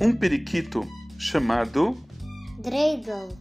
Um periquito chamado Dreidel.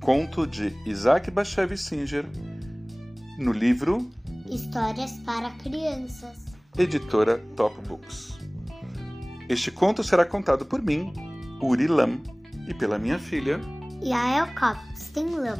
Conto de Isaac Bashevis Singer, no livro Histórias para Crianças. Editora Top Books. Este conto será contado por mim, Uri Lam, e pela minha filha Yael Kopstein Lam.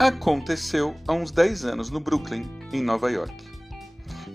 Aconteceu há uns 10 anos no Brooklyn, em Nova York.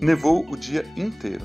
Nevou o dia inteiro.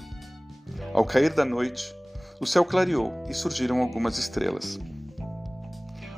Ao cair da noite, o céu clareou e surgiram algumas estrelas.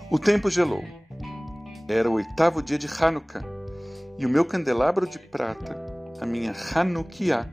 O tempo gelou. Era o oitavo dia de Hanukkah e o meu candelabro de prata, a minha Hanukkah,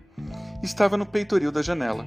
estava no peitoril da janela,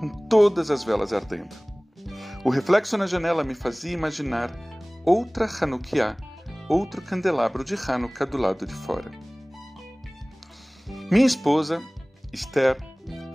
com todas as velas ardendo. O reflexo na janela me fazia imaginar outra Hanukkah, outro candelabro de Hanukkah do lado de fora. Minha esposa, Esther,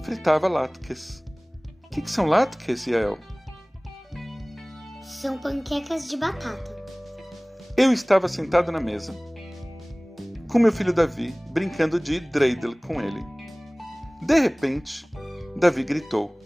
fritava latkes. O que, que são latkes, Yael? São panquecas de batata. Eu estava sentado na mesa, com meu filho Davi, brincando de dreidel com ele. De repente, Davi gritou: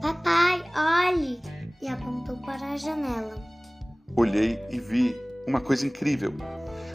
Papai, olhe! E apontou para a janela. Olhei e vi uma coisa incrível.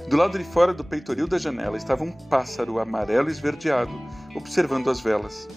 Do lado de fora do peitoril da janela estava um pássaro amarelo esverdeado, observando as velas.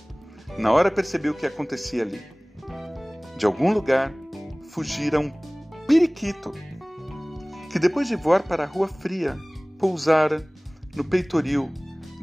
Na hora percebi o que acontecia ali. De algum lugar fugira um periquito, que depois de voar para a rua fria, pousara no peitoril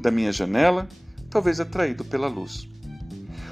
da minha janela, talvez atraído pela luz.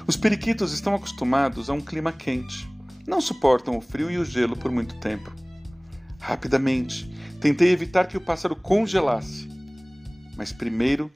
Os periquitos estão acostumados a um clima quente, não suportam o frio e o gelo por muito tempo. Rapidamente, tentei evitar que o pássaro congelasse, mas primeiro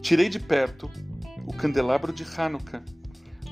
tirei de perto o candelabro de Hanukkah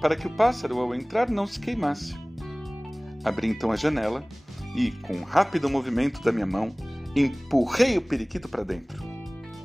para que o pássaro, ao entrar, não se queimasse. Abri então a janela e, com um rápido movimento da minha mão, empurrei o periquito para dentro.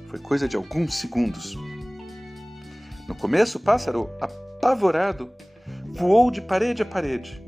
Foi coisa de alguns segundos. No começo, o pássaro, apavorado, voou de parede a parede,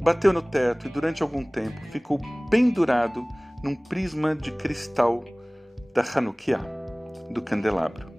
bateu no teto e, durante algum tempo, ficou pendurado num prisma de cristal da Hanukkah, do candelabro.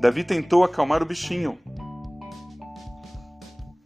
Davi tentou acalmar o bichinho.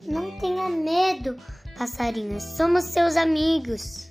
Não tenha medo, passarinho, somos seus amigos.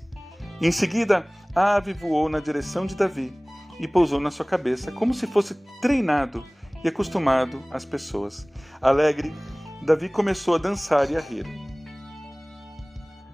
Em seguida, a ave voou na direção de Davi e pousou na sua cabeça, como se fosse treinado e acostumado às pessoas. Alegre, Davi começou a dançar e a rir.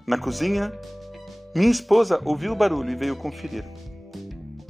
Na cozinha, minha esposa ouviu o barulho e veio conferir.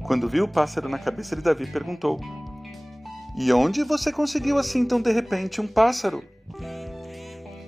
Quando viu o pássaro na cabeça de Davi, perguntou: E onde você conseguiu assim tão de repente um pássaro?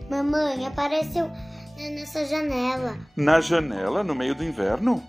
Mamãe, apareceu nessa janela. Na janela, no meio do inverno?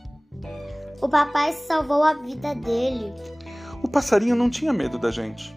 O papai salvou a vida dele. O passarinho não tinha medo da gente.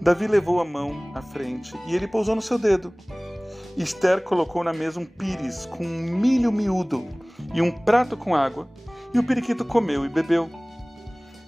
Davi levou a mão à frente e ele pousou no seu dedo. Esther colocou na mesa um pires com um milho miúdo e um prato com água, e o periquito comeu e bebeu.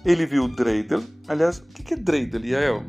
Ele viu Dreidel. Aliás, o que é Dreidel, Yael?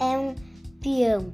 É um peão.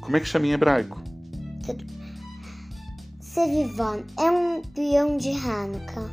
Como é que chama em hebraico? Sevivon é um peão de Hanukkah.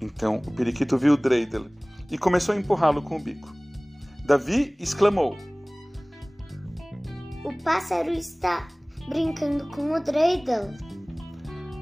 Então o periquito viu Dreidel e começou a empurrá-lo com o bico. Davi exclamou: O pássaro está brincando com o Dreidel.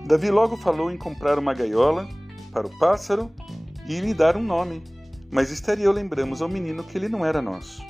Davi logo falou em comprar uma gaiola para o pássaro e lhe dar um nome, mas Esther e eu lembramos ao menino que ele não era nosso.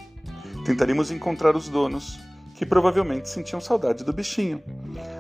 Tentaríamos encontrar os donos, que provavelmente sentiam saudade do bichinho,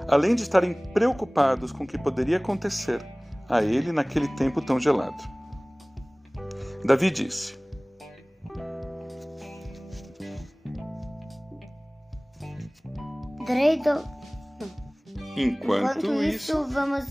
além de estarem preocupados com o que poderia acontecer a ele naquele tempo tão gelado. Davi disse: Dreidel. Enquanto, Enquanto isso, isso, vamos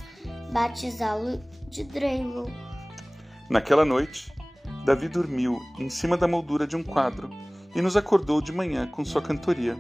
batizá-lo de Dreidel. naquela noite, Davi dormiu em cima da moldura de um quadro e nos acordou de manhã com sua cantoria.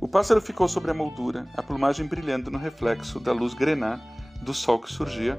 O pássaro ficou sobre a moldura, a plumagem brilhando no reflexo da luz grená do sol que surgia,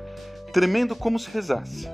tremendo como se rezasse,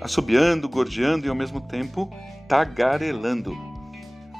assobiando, gorjeando e ao mesmo tempo tagarelando.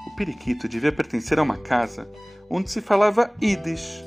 O periquito devia pertencer a uma casa onde se falava Yiddish.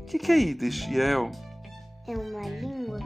O que, que é Yiddish, Yael? É uma língua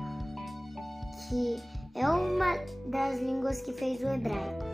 que é uma das línguas que fez o hebraico.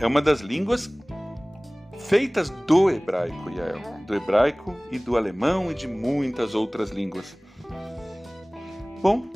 É uma das línguas feitas do hebraico, Yael, do hebraico e do alemão e de muitas outras línguas. Bom,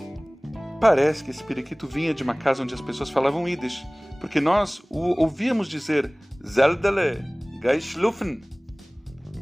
parece que esse periquito vinha de uma casa onde as pessoas falavam Yiddish, porque nós o ouvíamos dizer Zeldele, gei schlufen.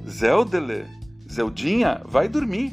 Zeldele, Zeldinha, vai dormir.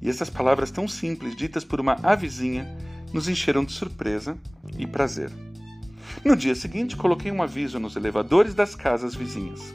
E essas palavras tão simples, ditas por uma avezinha, nos encheram de surpresa e prazer. No dia seguinte, coloquei um aviso nos elevadores das casas vizinhas.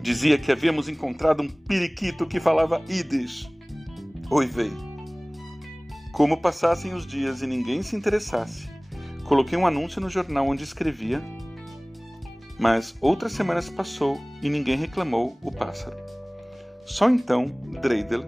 Dizia que havíamos encontrado um periquito que falava Yiddish. Oi, veio. Como passassem os dias e ninguém se interessasse, coloquei um anúncio no jornal onde escrevia, mas outras semanas passou e ninguém reclamou o pássaro. Só então Dreidel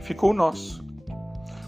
ficou nosso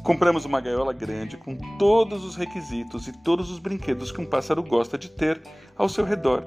Compramos uma gaiola grande com todos os requisitos e todos os brinquedos que um pássaro gosta de ter ao seu redor.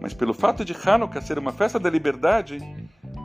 Mas pelo fato de Hanukkah ser uma festa da liberdade,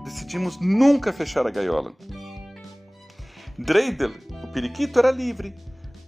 decidimos nunca fechar a gaiola. Dreidel, o periquito, era livre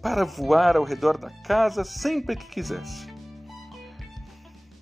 para voar ao redor da casa sempre que quisesse.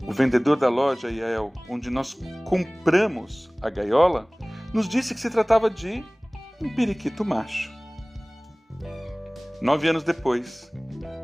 O vendedor da loja Yael, onde nós compramos a gaiola, nos disse que se tratava de um periquito macho. Nove anos depois,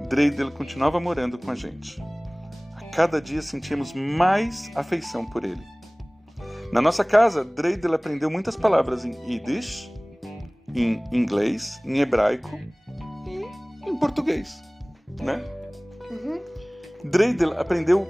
Dreidel continuava morando com a gente. A cada dia sentíamos mais afeição por ele. Na nossa casa, Dreidel aprendeu muitas palavras em Yiddish, em inglês, em hebraico e em português, né? Uhum. Dreidel aprendeu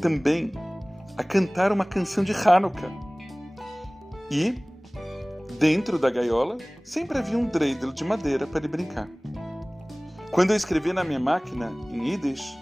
também a cantar uma canção de Hanukkah e Dentro da gaiola sempre havia um dreidel de madeira para ele brincar. Quando eu escrevia na minha máquina, em Yiddish,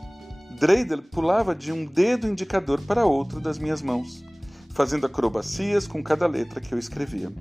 Dreidel pulava de um dedo indicador para outro das minhas mãos, fazendo acrobacias com cada letra que eu escrevia.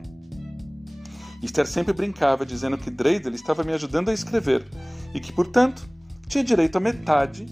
Esther sempre brincava dizendo que Dreidel estava me ajudando a escrever e que, portanto, tinha direito a metade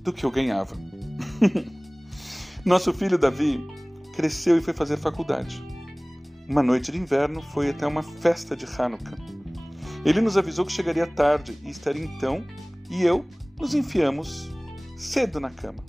do que eu ganhava. Nosso filho Davi cresceu e foi fazer faculdade uma noite de inverno, foi até uma festa de Hanukkah. Ele nos avisou que chegaria tarde e estaria então e eu nos enfiamos cedo na cama.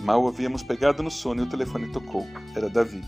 Mal havíamos pegado no sono e o telefone tocou. Era Davi.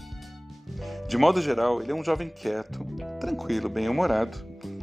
De modo geral, ele é um jovem quieto, tranquilo, bem-humorado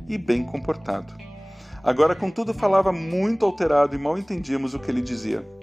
e bem comportado. Agora, contudo, falava muito alterado e mal entendíamos o que ele dizia.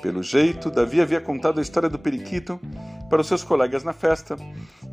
Pelo jeito, Davi havia contado a história do periquito para os seus colegas na festa,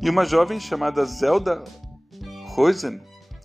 e uma jovem chamada Zelda Rosen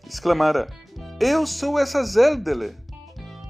exclamara: Eu sou essa Zeldele!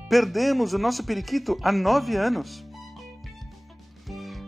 Perdemos o nosso periquito há nove anos.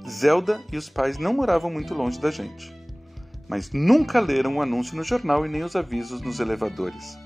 Zelda e os pais não moravam muito longe da gente, mas nunca leram o anúncio no jornal e nem os avisos nos elevadores.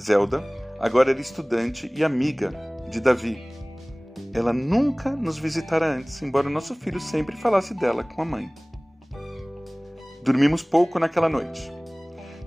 Zelda agora era estudante e amiga de Davi ela nunca nos visitara antes, embora nosso filho sempre falasse dela com a mãe. Dormimos pouco naquela noite.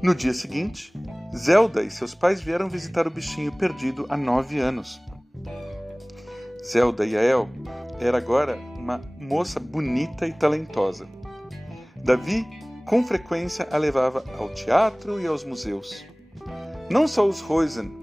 No dia seguinte, Zelda e seus pais vieram visitar o bichinho perdido há nove anos. Zelda Yael era agora uma moça bonita e talentosa. Davi, com frequência, a levava ao teatro e aos museus. Não só os Rosen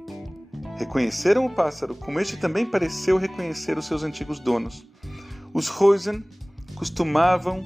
Reconheceram o pássaro, como este também pareceu reconhecer os seus antigos donos. Os Rosen costumavam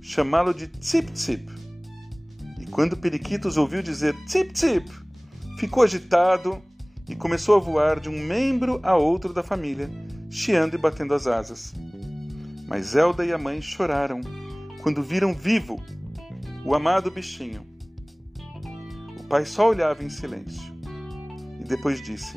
chamá-lo de Tsip Tsip. E quando Periquitos ouviu dizer Tsip Tsip, ficou agitado e começou a voar de um membro a outro da família, chiando e batendo as asas. Mas Zelda e a mãe choraram quando viram vivo o amado bichinho. O pai só olhava em silêncio depois disse: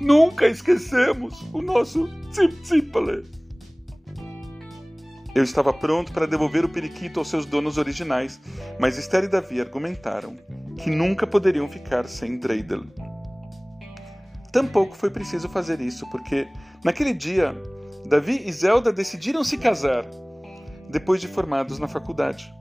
Nunca esquecemos o nosso Tsip-Tsipale. Eu estava pronto para devolver o periquito aos seus donos originais, mas Esther e Davi argumentaram que nunca poderiam ficar sem Dreidel. Tampouco foi preciso fazer isso, porque naquele dia Davi e Zelda decidiram se casar, depois de formados na faculdade.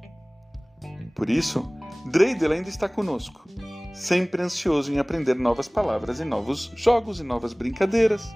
Por isso, Dreidel ainda está conosco sempre ansioso em aprender novas palavras e novos jogos e novas brincadeiras.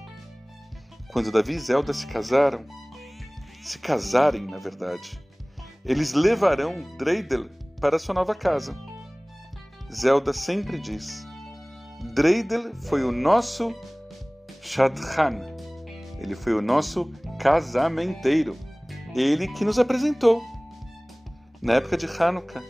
Quando Davi e Zelda se casaram, se casarem, na verdade, eles levarão Dreidel para sua nova casa. Zelda sempre diz: Dreidel foi o nosso Shadchan, ele foi o nosso casamenteiro. Ele que nos apresentou. Na época de Hanukkah,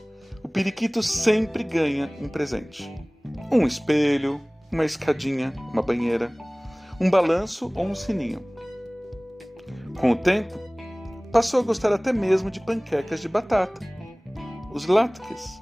periquito sempre ganha um presente: um espelho, uma escadinha, uma banheira, um balanço ou um sininho. Com o tempo, passou a gostar até mesmo de panquecas de batata, os latkes,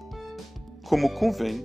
como convém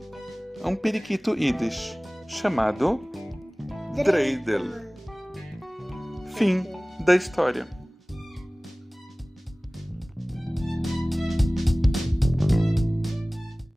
a um periquito Yiddish chamado Dreidel. Fim da história.